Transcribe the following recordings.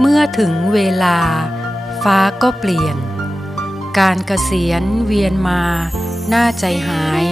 เมื่อถึงเวลา ฟ้าก็เปลี่ยน การเกษียณเวียนมาน่าใจหาย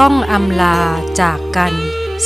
ต้องอำลาจากกัน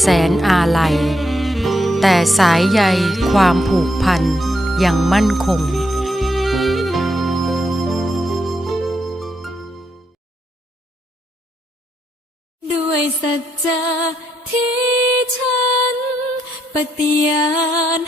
แสนอาลัย แต่สายใยความผูกพันยังมั่นคงด้วยสัจจะที่ฉันปฏิญาณ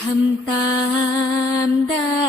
ทำตามได้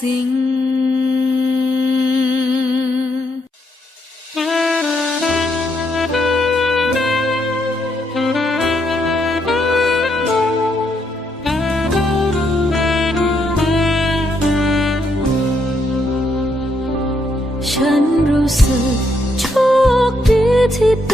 จริงฉันรู้สึกโชคดีที่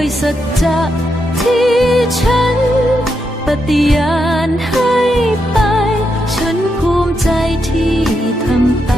ด้วยสัจจะที่ฉัน ปฏิญาณให้ไป ฉันภูมิใจที่ทำตาม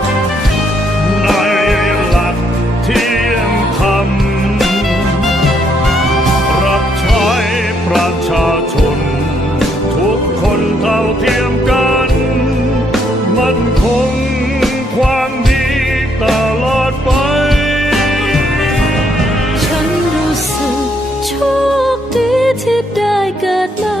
ที่ได้เกิดมา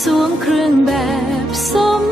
สวมเครื่องแบบสม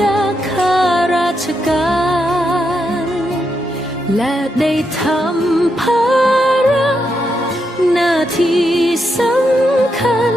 ยาคาราชการ และได้ทำภาระหน้าที่สำคัญ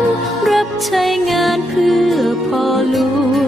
รับใช้งานเพื่อพ่อหลวง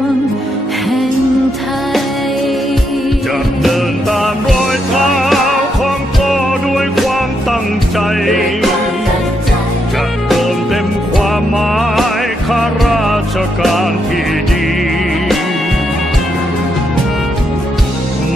ข้าราชการที่ดี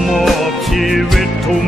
มอบชีวิตทุ่ม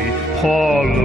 พ่อหล